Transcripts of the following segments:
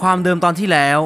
ความเดิมตอนที่แล้ว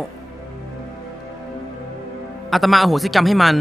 อาตมาอโหสิกรรมให้มัน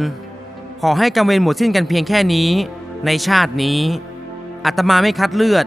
ขอให้กรรมเวรหมดสิ้นกันเพียงแค่นี้ ในชาตินี้อาตมาไม่คัดเลือด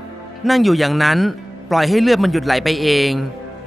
นั่งอยู่อย่างนั้นปล่อยให้เลือดมันหยุดไหลไปเอง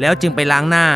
แล้วจึงไปล้างหน้า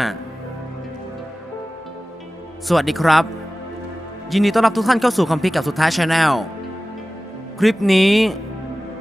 สวัสดีครับ ยินดีต้อนรับทุกท่านเข้าสู่คำพิกับสุดท้ายชาแนลคลิปนี้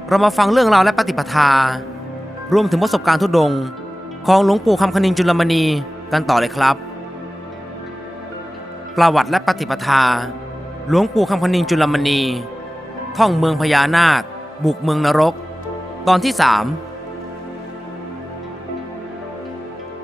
เรามาฟังเรื่องราวและปฏิปทา รวมถึงประสบการณ์ทุดง ของหลวงปู่คำคณิงจุลมณีกันต่อเลยครับ ประวัติและปฏิปทา หลวงปู่คำคณิงจุลมณี ท่องเมืองพญานาค บุกเมืองนรก ตอนที่สาม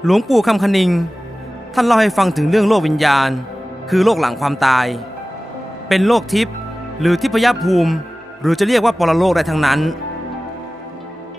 หลวงปู่คำคณิง ท่านเล่าให้ฟังถึงเรื่องโลกวิญญาณ คือโลกหลังความตาย เป็นโลกทิพย์หรือทิพยภูมิ หรือจะเรียกว่าปรโลกได้ทั้งนั้น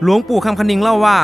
หลวงปู่คำคณิงเล่าว่า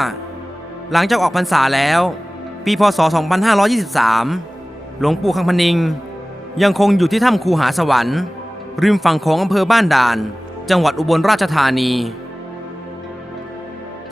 หลังจากออกพรรษาแล้ว ปีพศ 2523 หลวงปู่คำพนิง ยังคงอยู่ที่ถ้ำคูหาสวรรค์ ริมฝั่งของอำเภอบ้านด่าน จังหวัดอุบลราชธานี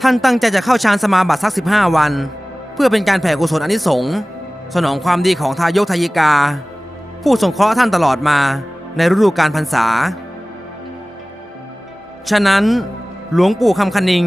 ท่านตั้งใจจะเข้าฌานสมาบัติสัก 15 วัน เพื่อเป็นการแผ่กุศลอนิสงส์สนองความดีของทายกทายิกา ผู้สงเคราะห์ท่านตลอดมาในฤดูกาลพรรษา ฉะนั้นหลวงปู่คำคณิง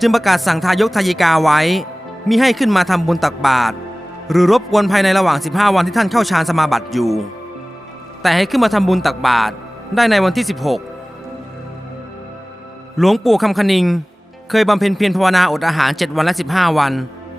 จึงประกาศสั่งทายกทายิกาไว้ มิให้ขึ้นมาทำบุญตักบาตรหรือรบกวนภายในระหว่าง 15 วันที่ท่านเข้าฌานสมาบัติอยู่ แต่ให้ขึ้นมาทำบุญตักบาตรได้ในวันที่ 16 หลวงปู่คำคณิง เคยบำเพ็ญเพียรภาวนาอดอาหาร 7 วันและ 15 วัน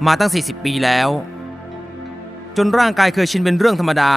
มาตั้ง 40 ปีแล้ว จนร่างกายเคยชินเป็นเรื่องธรรมดา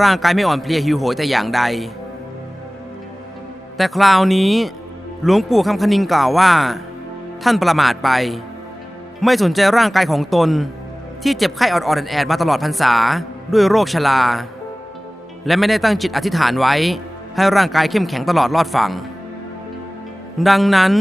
ร่างกายไม่อ่อนเพลียหิวโหยแต่อย่างใด แต่คราวนี้ หลวงปู่คำคณิงกล่าวว่า ท่านประมาทไป ไม่สนใจร่างกายของตน ที่เจ็บไข้ออดๆแอดๆมาตลอดพรรษาด้วยโรคชราและไม่ได้ตั้งจิตอธิษฐานไว้ให้ร่างกายเข้มแข็งตลอดรอดฝั่งดังนั้น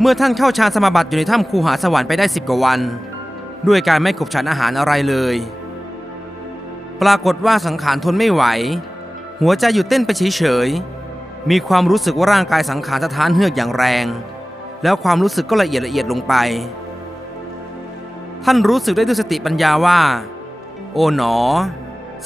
เมื่อท่านเข้าฌานสมาบัติอยู่ในถ้ำคูหาสวรรค์ไปได้สิบกว่าวัน ด้วยการไม่ขบฉันอาหารอะไรเลย ปรากฏว่าสังขารทนไม่ไหว หัวใจหยุดเต้นไปเฉยๆมีความรู้สึกว่าร่างกายสังขารสะท้านเฮือกอย่างแรง แล้วความรู้สึกก็ละเอียดละเอียดลงไป ท่านรู้สึกได้ด้วยสติปัญญาว่า โอ๋หนอ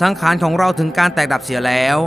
สังขารของเราถึงการแตกดับเสียแล้ว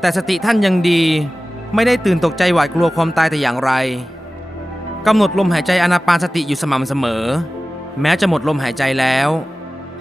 แต่สติท่านยังดี ไม่ได้ตื่นตกใจหวาดกลัวความตายแต่อย่างไรกำหนดลมหายใจอนาปานสติอยู่สม่ำเสมอ แม้จะหมดลมหายใจแล้ว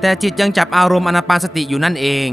แต่จิตยังจับอารมณ์อนาปานสติอยู่นั่นเอง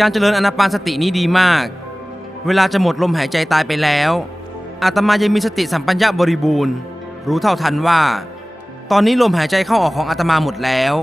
การเจริญอนาปานสตินี้ดีมาก เวลาจะหมดลมหายใจตายไปแล้ว อาตมายังมีสติสัมปัญญะบริบูรณ์ รู้เท่าทันว่า ตอนนี้ลมหายใจเข้าออกของอาตมาหมดแล้ว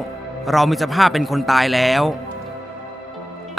เรามีสภาพเป็นคนตายแล้ว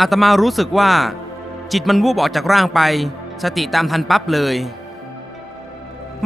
อาตมารู้สึกว่า จิตมันวูบออกจากร่างไป สติตามทันปั๊บเลย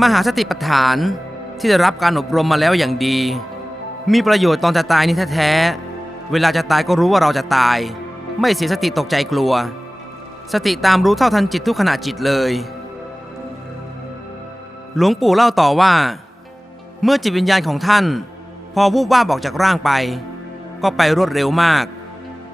มหาสติปัฏฐานที่ได้รับการอบรมมาแล้วอย่างดี มีประโยชน์ตอนจะตายนี่แท้ๆ เวลาจะตายก็รู้ว่าเราจะตาย ไม่เสียสติตกใจกลัว สติตามรู้เท่าทันจิตทุกขณะจิตเลย หลวงปู่เล่าต่อว่า เมื่อจิตวิญญาณของท่าน พอวูบว่าบอกจากร่างไป ก็ไปรวดเร็วมาก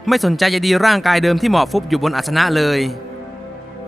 ไม่สนใจจะดีร่างกายเดิมที่หมอบฟุบอยู่บนอาสนะเลย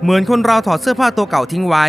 เหมือนคนเราถอดเสื้อผ้าตัวเก่าทิ้งไว้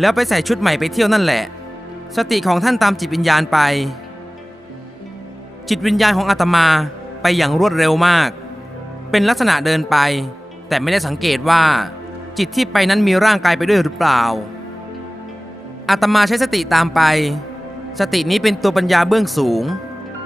แล้วไปใส่ชุดใหม่ไปเที่ยวนั่นแหละ สติของท่านตามจิตวิญญาณไป จิตวิญญาณของอาตมาไปอย่างรวดเร็วมาก เป็นลักษณะเดินไป แต่ไม่ได้สังเกตว่า จิตที่ไปนั้นมีร่างกายไปด้วยหรือเปล่า อาตมาใช้สติตามไป สตินี้เป็นตัวปัญญาเบื้องสูง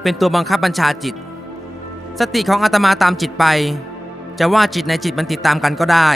เป็นตัวบังคับบัญชาจิต สติของอาตมาตามจิตไป จะว่าจิตในจิตมันติดตามกันก็ได้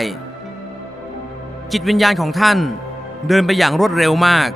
จิตวิญญาณของท่านเดินไปอย่างรวดเร็วมาก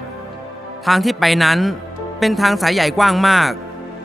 ทางที่ไปนั้นเป็นทางสายใหญ่กว้างมาก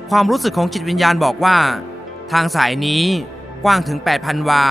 ความรู้สึกของจิตวิญญาณบอกว่า ทางสายนี้กว้างถึง 8,000 วา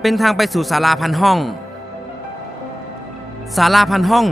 เป็นทางไปสู่ศาลาพันห้องศาลาพันห้อง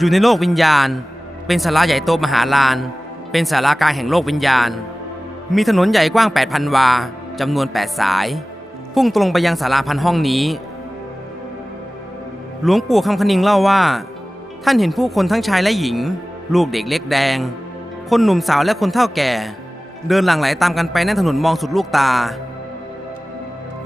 อยู่ในโลกวิญญาณ เป็นศาลาใหญ่โตมหาลาน เป็นศาลากลางแห่งโลกวิญญาณ มีถนนใหญ่กว้าง 8,000 วาจำนวน 8 สาย พุ่งตรงไปยังศาลาพันห้องนี้ หลวงปู่คำคณิงเล่าว่า ท่านเห็นผู้คนทั้งชายและหญิง ลูกเด็กเล็กแดง คนหนุ่มสาวและคนเฒ่าแก่ เดินหลั่งไหลตามกันไปในถนนมองสุดลูกตา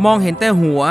มองเห็นแต่หัว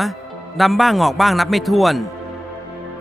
ดำบ้างงอกบ้างนับไม่ถ้วน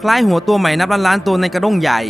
คล้ายหัวตัวใหม่นับล้านล้านๆตัวในกระด้งใหญ่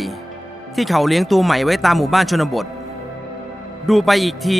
ที่เขาเลี้ยงตัวใหม่ไว้ตามหมู่บ้านชนบท ดูไปอีกที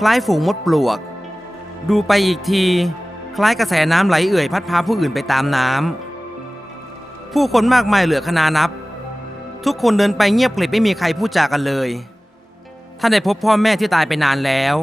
คล้ายฝูงมดปลวก ดูไปอีกที คล้ายกระแสน้ำไหลเอื่อยพัดพาผู้อื่นไปตามน้ำผู้คนมากมายเหลือขนานับ ทุกคนเดินไปเงียบกริบไม่มีใครพูดจากันเลยท่านได้พบพ่อแม่ที่ตายไปนานแล้ว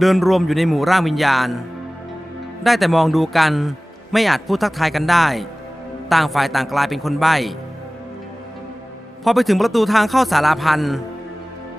เดินรวมอยู่ในหมู่ร่างวิญญาณ ได้แต่มองดูกันไม่อาจพูดทักทายกันได้ ต่างฝ่ายต่างกลายเป็นคนใบ้พอไปถึงประตูทางเข้าสาราพันธ์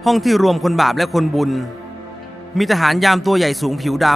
ห้องที่รวมคนบาปและคนบุญ มีทหารยามตัวใหญ่สูงผิวด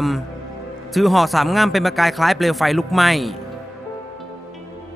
ำถือหอกสามง่ามเป็นประกายคล้ายเปลวไฟลุกไหม้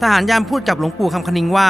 ทหารยามพูดกับหลวงปู่คำคณิงว่า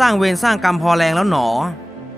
สร้างเวรสร้างกรรมพอแรงแล้วหนอ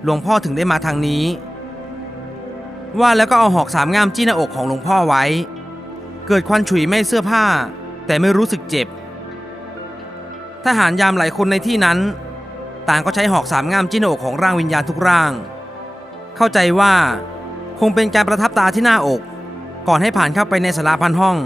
หลวงพ่อถึงได้มาทางนี้ ว่าแล้วก็เอาหอกสามง่ามจี้หน้าอกของหลวงพ่อไว้ เกิดควันฉุยไม่เสื้อผ้า แต่ไม่รู้สึกเจ็บ ทหารยามหลายคนในที่นั้น ต่างก็ใช้หอกสามง่ามจี้นอกของร่างวิญญาณทุกร่าง เข้าใจว่าคงเป็นการประทับตาที่หน้าอก ก่อนให้ผ่านเข้าไปในสาราพันห้อง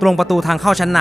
ตรงประตูทางเข้าชั้นใน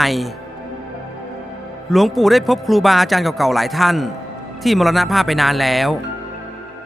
หลวงปู่ได้พบครูบาอาจารย์เก่าๆหลายท่าน ที่มรณภาพไปนานแล้ว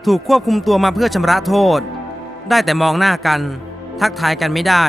ถูกควบคุมตัวมาเพื่อชำระโทษ ได้แต่มองหน้ากัน ทักทายกันไม่ได้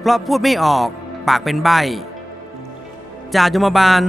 เพราะพูดไม่ออกปากเป็นใบจ่ายมบาล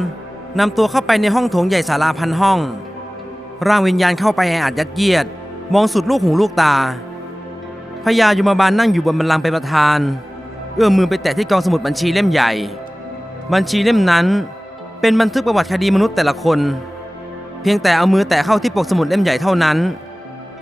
นำตัวเข้าไปในห้องโถงใหญ่ศาลาพันห้อง ร่างวิญญาณเข้าไปแออัดยัดเยียด มองสุดลูกหูลูกตาพญายมบาลนั่งอยู่บนบัลลังเป็นประธาน เอื้อมมือไปแตะที่กองสมุดบัญชีเล่มใหญ่ บัญชีเล่มนั้น เป็นบันทึกประวัติคดีมนุษย์แต่ละคน เพียงแต่เอามือแตะเข้าที่ปกสมุดเล่มใหญ่เท่านั้น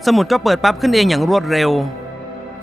สมุดก็เปิดปั๊บขึ้นเองอย่างรวดเร็ว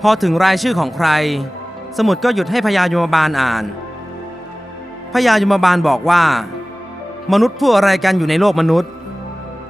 พอถึงรายชื่อของใคร สมุดก็หยุดให้พญายมบาลอ่านพญายมบาลบอกว่า มนุษย์พูดอะไรกันอยู่ในโลกมนุษย์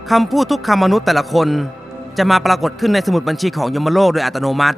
คำพูดทุกคำมนุษย์แต่ละคน จะมาปรากฏขึ้นในสมุดบัญชีของยมโลกโดยอัตโนมัติ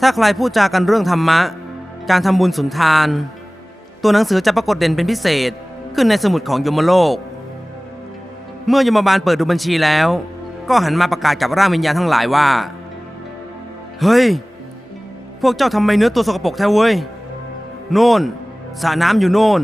ถ้าใครพูดจากันเรื่องธรรมะ การทำบุญสุนทาน ตัวหนังสือจะปรากฏเด่นเป็นพิเศษขึ้นในสมุดของยมโลก เมื่อยมบาลเปิดดูบัญชีแล้ว ก็หันมาประกาศกับร่างวิญญาณทั้งหลายว่า เฮ้ย พวกเจ้าทำไมเนื้อตัวสกปรกแท้เว้ย โน่นสระน้ำอยู่โน่น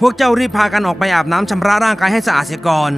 พวกเจ้ารีบพากันออกไปอาบน้ำชำระร่างกายให้สะอาดเสียก่อน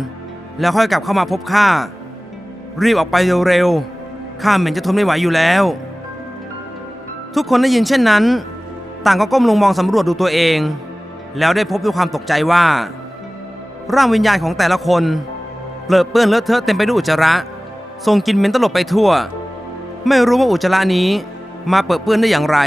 แล้วค่อยกลับเข้ามาพบข้า รีบออกไปเร็วๆ ข้าเหม็นจะทนไม่ไหวอยู่แล้ว ทุกคนได้ยินเช่นนั้น ต่างก็ก้มลงมองสำรวจดูตัวเอง แล้วได้พบด้วยความตกใจว่า ร่างวิญญาณของแต่ละคนเปลือเปื้อนเลอะเทอะเต็มไปด้วยอุจจาระทรงกินเหม็นตลบไปทั่ว ไม่รู้ว่าอุจจาระนี้มาเปื้อเปื้อนได้อย่างไร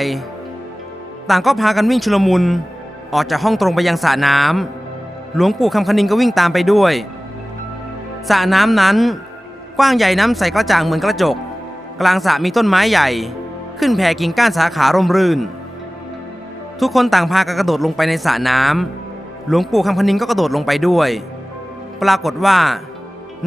ต่างก็พากันวิ่งชุลมุน ออกจากห้องตรงไปยังสระน้ำหลวงปู่คำคณิงก็วิ่งตามไปด้วยสระน้ำนั้น กว้างใหญ่น้ำใสกระจ่างเหมือนกระจก กลางสระมีต้นไม้ใหญ่ ขึ้นแผ่กิ่งก้านสาขาร่มรื่น ทุกคนต่างพากันกระโดดลงไปในสระน้ำหลวงปู่คำคณิงก็กระโดดลงไปด้วย ปรากฏว่า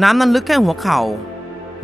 น้ำนั้นลึกแค่หัวเข่า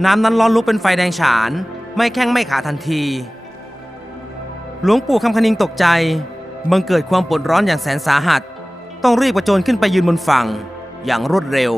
น้ำนั้นร้อนลุกเป็นไฟแดงฉาน ไม่แข้งไม่ขาทันที หลวงปู่คำคณิงตกใจ บังเกิดความปวดร้อนอย่างแสนสาหัส ต้องรีบกระโจนขึ้นไปยืนบนฝั่งอย่างรวดเร็ว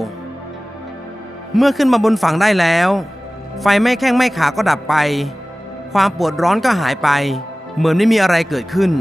เมื่อขึ้นมาบนฝั่งได้แล้ว ไฟไม่แข้งไม่ขาก็ดับไป ความปวดร้อนก็หายไป เหมือนไม่มีอะไรเกิดขึ้น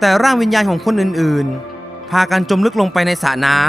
แต่ร่างวิญญาณของคนอื่นๆ พากันจมลึกลงไปในสระน้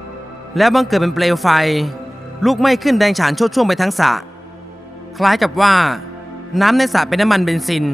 ำและบังเกิดเป็นเปลวไฟ ลุกไหม้ขึ้นแดงฉานโชดช่วงไปทั้งสระคล้ายกับว่า น้ำในสระเป็นน้ำมันเบนซิน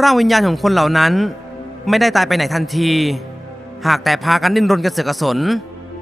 ร่างวิญญาณของคนเหล่านั้น ไม่ได้ตายไปไหนทันที หากแต่พากันดิ้นรนกระเสือกกระสน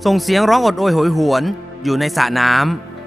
ส่งเสียงร้องอดโอยโหยหวนอยู่ในสระน้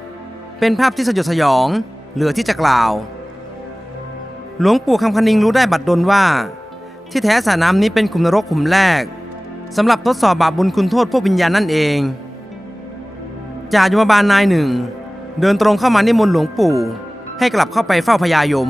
ำเป็นภาพที่สยดสยองเหลือที่จะกล่าว หลวงปู่คำคณิงรู้ได้บัดดลว่า ที่แท้สระน้ำนี้เป็นขุมนรกขุมแรกสำหรับทดสอบบาปบุญคุณโทษพวกวิญญาณนั่นเองจ่ายมบาลนายหนึ่ง เดินตรงเข้ามานิมนต์หลวงปู่ ให้กลับเข้าไปเฝ้าพญายม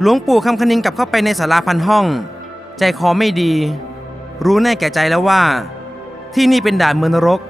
หลวงปู่คำคณิงกลับเข้าไปในศาลาพันห้อง ใจคอไม่ดี รู้แน่แก่ใจแล้วว่า ที่นี่เป็นด่านเมืองนรก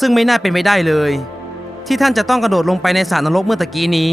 ซึ่งไม่น่าเป็นไปได้เลย ที่ท่านจะต้องกระโดดลงไปในสระนรกเมื่อตะกี้นี้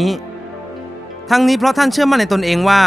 ทั้งนี้เพราะท่านเชื่อมั่นในตนเองว่า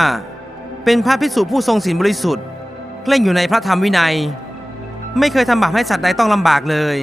เป็นพระภิกษุผู้ทรงศีลบริสุทธิ์เล่งอยู่ในพระธรรมวินัย ไม่เคยทำบาปให้สัตว์ใดต้องลำบากเลย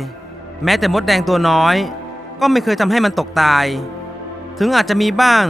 แม้แต่มดแดงตัวน้อย ก็ไม่เคยทำให้มันตกตาย ถึงอาจจะมีบ้าง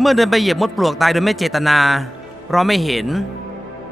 เมื่อเดินไปเหยียบมดปลวกตายโดยไม่เจตนา เราไม่เห็น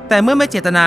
แต่เมื่อไม่เจตนา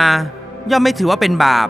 ย่อมไม่ถือว่าเป็นบาป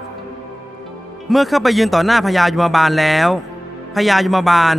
เมื่อเข้าไปยืนต่อหน้าพญายมบาลแล้วพญายมบาล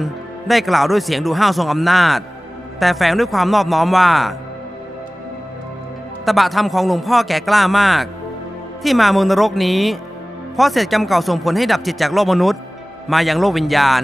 ได้กล่าวด้วยเสียงดูห้าวทรงอำนาจ แต่แฝงด้วยความนอบน้อมว่า ตบะธรรมของหลวงพ่อแก่กล้ามาก ที่มาเมืองนรกนี้ เพราะเศษกรรมเก่าส่งผลให้ดับจิตจากโลกมนุษย์ มาอยังโลกวิญญาณ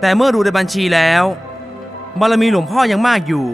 แต่เมื่อดูในบัญชีแล้ว บารมีหลวงพ่อยังมากอยู่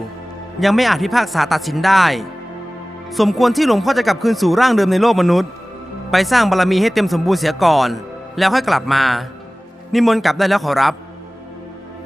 ยังไม่อาจพิพากษาตัดสินได้ สมควรที่หลวงพ่อจะกลับคืนสู่ร่างเดิมในโลกมนุษย์ ไปสร้างบารมีให้เต็มสมบูรณ์เสียก่อน แล้วค่อยกลับมา นิมนต์กลับได้แล้วขอรับ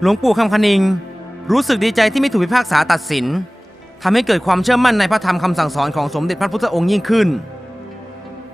หลวงปู่คำคณิง รู้สึกดีใจที่ไม่ถูกพิพากษาตัดสินทำให้เกิดความเชื่อมั่นในพระธรรมคำสั่งสอนของสมเด็จพระพุทธองค์ยิ่งขึ้น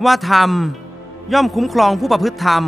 ว่าธรรมย่อมคุ้มครองผู้ประพฤติธรรม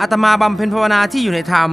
อาตมาบำเพ็ญภาวนาที่อยู่ในธรรม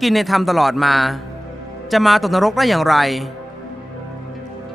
กินในธรรมตลอดมา จะมาตกนรกได้อย่างไร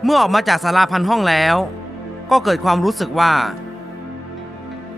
เมื่อออกมาจากศาลาพันห้องแล้ว ก็เกิดความรู้สึกว่า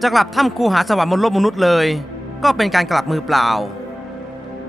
จะกลับถ้ำคูหาสวรรค์บนโลกมนุษย์เลย ก็เป็นการกลับมือเปล่า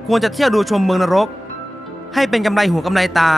ควรจะเที่ยวดูชมเมืองนรก ให้เป็นกำไรหูกำไรตา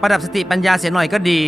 ประดับสติปัญญาเสียหน่อยก็ดี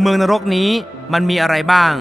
เมืองนรกนี้มันมีอะไรบ้าง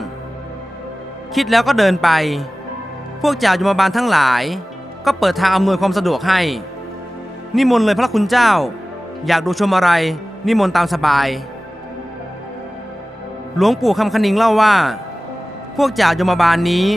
คิดแล้วก็เดินไป พวกจ่ายมบาลทั้งหลาย ก็เปิดทางอำนวยความสะดวกให้นิมนต์เลยพระคุณเจ้า อยากดูชมอะไร นิมนต์ตามสบาย หลวงปู่คำคณิงเล่าว่า พวกจ่ายมบาลนี้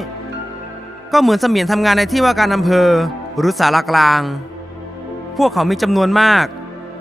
ก็เหมือนเสมียนทำงานในที่ว่าการอำเภอหรือสารกลาง พวกเขามีจำนวนมาก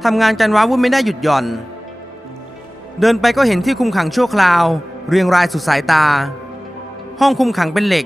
ทำงานกันว้าวุ่นไม่ได้หยุดหย่อน เดินไปก็เห็นที่คุมขังชั่วคราว เรียงรายสุดสายตา ห้องคุมขังเป็นเหล็ก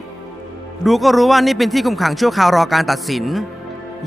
ดูก็รู้ว่านี่เป็นที่คุมขังชั่วคราวรอการตัดสิน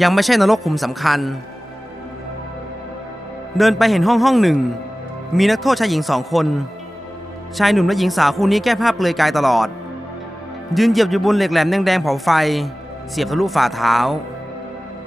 ยังไม่ใช่นรกขุมสำคัญ เดินไปเห็นห้องห้องหนึ่ง มีนักโทษชายหญิงสองคน ชายหนุ่มและหญิงสาวคู่นี้แก้ผ้าเปลือยกายตลอด ยืนเหยียบอยู่บนเหล็กแหลมแดงๆเผาไฟ เสียบทะลุฝ่าเท้า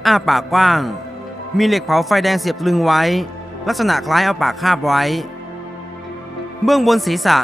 อ้าปากกว้าง มีเหล็กเผาไฟแดงเสียบตึงไว้ ลักษณะคล้ายเอาปากคาบไว้ เบื้องบนศีรษะ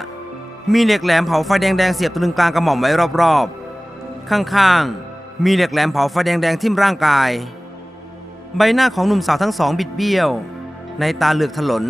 มีเหล็กแหลมเผาไฟแดงๆเสียบตรึงกลางกระหม่อมไว้รอบๆ ข้างๆ มีเหล็กแหลมเผาไฟแดงๆทิ่มร่างกาย ใบหน้าของหนุ่มสาวทั้งสองบิดเบี้ยว ในตาเหลือกถลน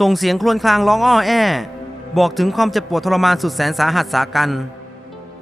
ส่งเสียงครวญครางร้องอ้อแอ บอกถึงความเจ็บปวดทรมานสุดแสนสาหัสสากัน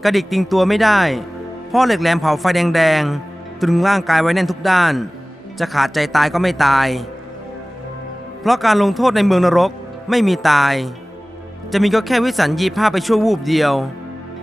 กระดิกติงตัวไม่ได้พราะเหล็กแหลมเผาไฟแดงๆ ตรึงร่างกายไว้แน่นทุกด้าน จะขาดใจตายก็ไม่ตาย เพราะการลงโทษในเมืองนรกไม่มีตาย จะมีก็แค่วิสัญญีภาพไปชั่ววูบเดียว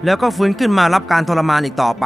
แล้วก็ฟื้นขึ้นมารับการทรมานอีกต่อไป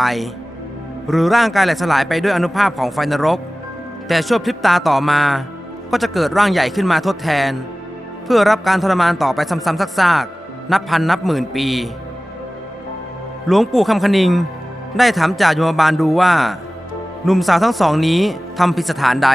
หรือร่างกายแหลกสลายไปด้วยอนุภาพของไฟนรก แต่ชั่วพริบตาต่อมา ก็จะเกิดร่างใหญ่ขึ้นมาทดแทน เพื่อรับการทรมานต่อไปซ้ำๆซากๆ นับพันนับหมื่นปี หลวงปู่คำคณิงได้ถามจ่าโยมบาลดูว่า หนุ่มสาวทั้งสองนี้ทำผิดสถานใด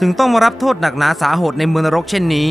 ถึงต้องมารับโทษหนักหนาสาโหดในเมืองนรกเช่นนี้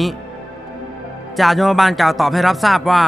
จ่าโยมบาลกล่าวตอบให้รับทราบว่า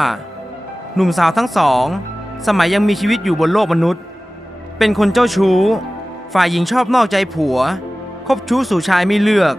หนุ่มสาวทั้งสอง สมัยยังมีชีวิตอยู่บนโลกมนุษย์ เป็นคนเจ้าชู้ ฝ่ายหญิงชอบนอกใจผัว คบชู้สู่ชายไม่เลือก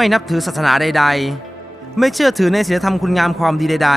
ไม่นับถือศาสนาใด ๆ ไม่เชื่อถือในศีลธรรมคุณงามความดีใด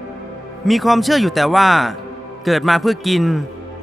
ๆ มีความเชื่ออยู่แต่ว่า เกิดมาเพื่อกิน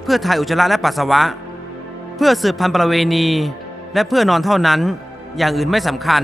เพื่อถ่ายอุจจาระและปัสสาวะ เพื่อสืบพันธุ์ประเวณี และเพื่อนอนเท่านั้น อย่างอื่นไม่สำคัญ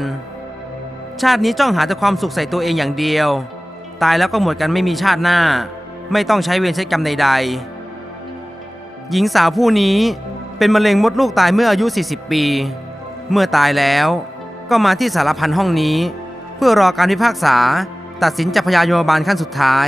ชาตินี้จ้องหาแต่ความสุขใส่ตัวเองอย่างเดียว ตายแล้วก็หมดกันไม่มีชาติหน้า ไม่ต้องใช้เวรใช้กรรมใด ๆ หญิงสาวผู้นี้เป็นมะเร็งมดลูกตายเมื่ออายุ 40 ปี เมื่อตายแล้ว ก็มาที่สารพันห้องนี้ เพื่อรอการพิพากษา ตัดสินจากพยาโยมบาลขั้นสุดท้าย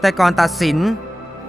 แต่ก่อนตัดสิน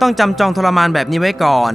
ต้องจำจองทรมานแบบนี้ไว้ก่อน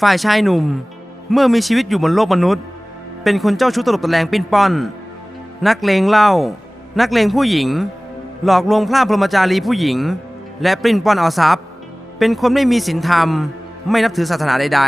ฝ่ายชายหนุ่มเมื่อมีชีวิตอยู่บนโลกมนุษย์ เป็นคนเจ้าชู้ตลบตะแลงปิ้นป้อน นักเลงเหล้านักเลงผู้หญิง หลอกลวงพระพรหมจารีผู้หญิง และปลิ้นป้อนเอาทรัพย์ เป็นคนไม่มีศีลธรรม ไม่นับถือศาสนาใด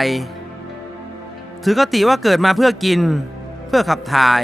ๆ ถือกติว่าเกิดมาเพื่อกิน พื่อขับถ่าย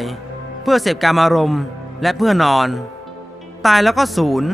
เพื่อเสพการอารมณ์ และเพื่อนอน ตายแล้วก็ศูนย์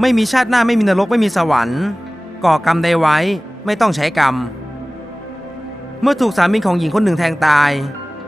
ไม่มีชาติหน้าไม่มีนรกไม่มีสวรรค์ ก่อกรรมใดไว้ไม่ต้องใช้กรรม เมื่อถูกสามีของหญิงคนหนึ่งแทงตาย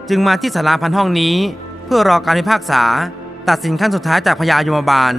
จึงมาที่ศาลาพันห้องนี้ เพื่อรอการพิพากษา ตัดสินขั้นสุดท้ายจากพญายมบาล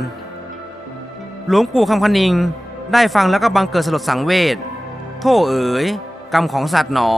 หลวงปู่คำคณิงได้ฟังแล้วก็บังเกิดสลดสังเวชโท่เอ๋ยกรรมของสัตว์หนอ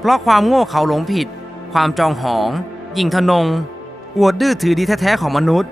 เพราะความโง่เขาหลงผิด ความจองหอง ยิ่งทนง อวดดื้อถือดีแท้ๆของมนุษย์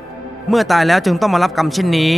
เมื่อตายแล้วจึงต้องมารับกรรมเช่นนี้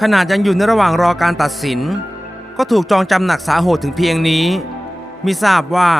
ขนาดยังอยู่ในระหว่างรอการตัดสิน ก็ถูกจองจำหนักสาโหดถึงเพียงนี้ มิทราบว่า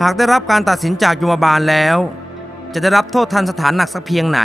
หากได้รับการตัดสินจากยมบาลแล้ว จะได้รับโทษทันสถานหนักสักเพียงไหน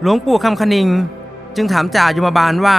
หลวงปู่คำคณิงจึงถามจ่ายมบาลว่า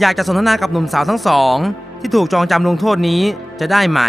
อยากจะสนทนากับหนุ่มสาวทั้งสอง ที่ถูกจองจำลงโทษนี้จะได้ไหม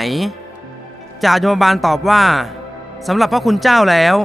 จ่าโยมบาลตอบว่าสำหรับพระคุณเจ้าแล้ว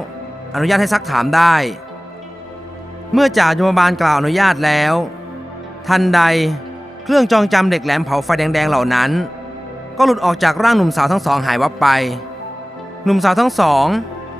อนุญาตให้ซักถามได้ เมื่อจ่าโยมบาลกล่าวอนุญาตแล้ว ทันใดเครื่องจองจำเด็กแหลมเผาไฟแดงๆเหล่านั้น ก็หลุดออกจากร่างหนุ่มสาวทั้งสองหายวับไป หนุ่มสาวทั้งสอง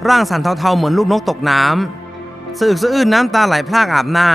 ร่างสั่นเทาๆเหมือนลูกนกตกน้ำสะอึกสะอื้นน้ำตาไหลพรากอาบหน้า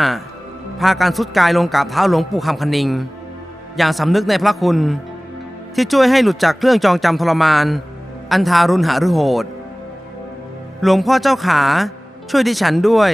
พากันสุดกายลงกราบเท้าหลวงปู่คำคณิง อย่างสำนึกในพระคุณ ที่ช่วยให้หลุดจากเครื่องจองจำทรมาน อันทารุณหฤโหด หลวงพ่อเจ้าขาช่วยดิฉันด้วย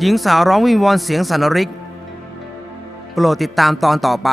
หญิงสาวร้องวิงวอนเสียงสันนริก โปรดติดตามตอนต่อไป